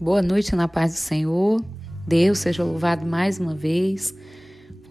Boa noite na paz do Senhor. Deus seja louvado mais uma vez.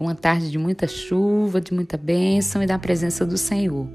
Uma tarde de muita chuva, de muita bênção e da presença do Senhor.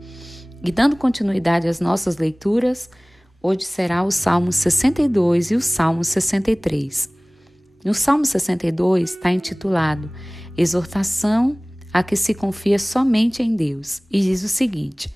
E dando continuidade às nossas leituras, hoje será o Salmo 62 e o Salmo 63. No Salmo 62 está intitulado Exortação a que se confia somente em Deus e diz o seguinte: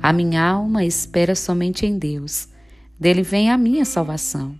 A minha alma espera somente em Deus, dele vem a minha salvação.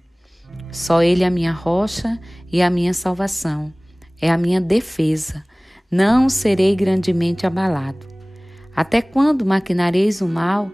Só Ele é a minha rocha e a minha salvação, é a minha defesa. Não serei grandemente abalado. Até quando maquinareis o mal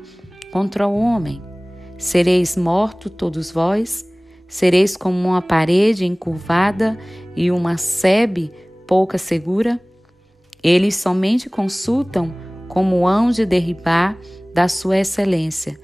contra o homem? Sereis morto todos vós? Sereis como uma parede encurvada e uma sebe pouca segura? Eles somente consultam como hão de derribar da sua excelência.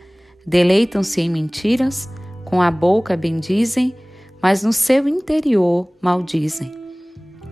Deleitam-se em mentiras com a boca bendizem, mas no seu interior maldizem.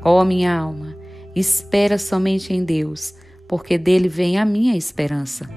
Ó oh, minha alma, espera somente em Deus, porque dele vem a minha esperança.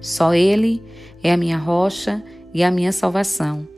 Só Ele é a minha rocha e a minha salvação.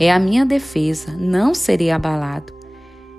É a minha defesa, não serei abalado.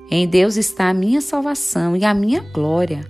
Em Deus está a minha salvação e a minha glória,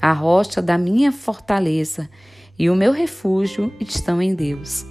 a rocha da minha fortaleza e o meu refúgio estão em Deus.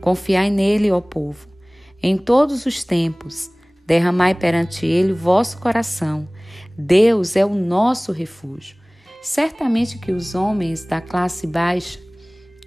Confiai nele, ó povo, em todos os tempos. Derramai perante ele o vosso coração. Deus é o nosso refúgio. Certamente que os homens da classe baixa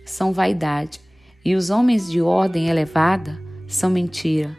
são vaidade, e os homens de ordem elevada são mentira.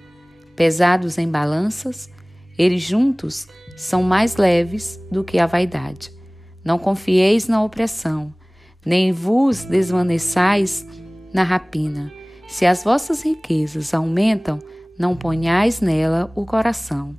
Pesados em balanças, eles juntos são mais leves do que a vaidade. Não confieis na opressão, nem vos desvaneçais na rapina se as vossas riquezas aumentam, não ponhais nela o coração.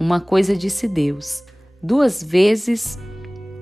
Uma coisa disse Deus: duas vezes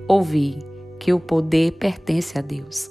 ouvi que o poder pertence a Deus.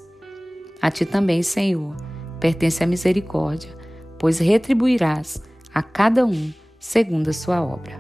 A ti também, Senhor, pertence a misericórdia, pois retribuirás a cada um segundo a sua obra.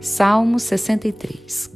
Salmo 63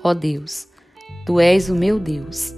Ó Deus, tu és o meu Deus,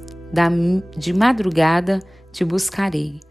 de madrugada te buscarei.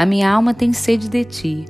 A minha alma tem sede de ti.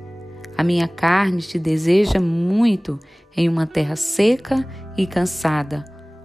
A minha carne te deseja muito em uma terra seca e cansada,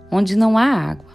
onde não há água,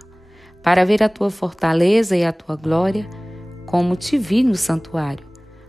para ver a tua fortaleza e a tua glória, como te vi no santuário,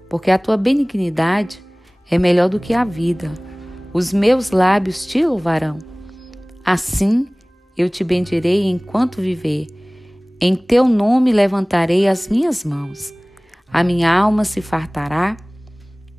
porque a tua benignidade é melhor do que a vida. Os meus lábios te louvarão. Assim eu te bendirei enquanto viver. Em teu nome levantarei as minhas mãos. A minha alma se fartará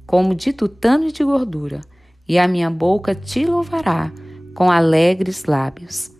como de tutano e de gordura, e a minha boca te louvará com alegres lábios.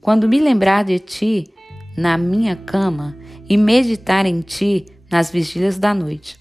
Quando me lembrar de ti na minha cama e meditar em ti nas vigílias da noite,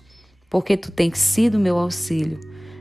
porque tu tens sido meu auxílio.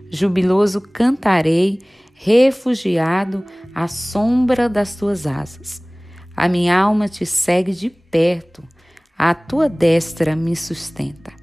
Jubiloso cantarei, refugiado à sombra das tuas asas. A minha alma te segue de perto, a tua destra me sustenta.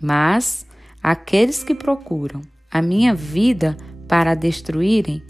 Mas aqueles que procuram a minha vida para a destruírem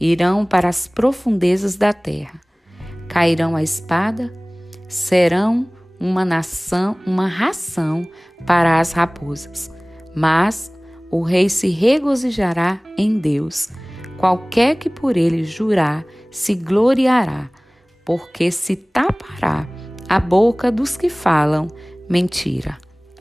irão para as profundezas da terra. Cairão a espada, serão uma nação, uma ração para as raposas. Mas o rei se regozijará em Deus. Qualquer que por ele jurar se gloriará, porque se tapará a boca dos que falam mentira.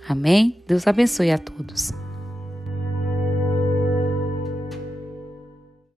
Amém? Deus abençoe a todos.